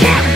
Yeah.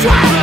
try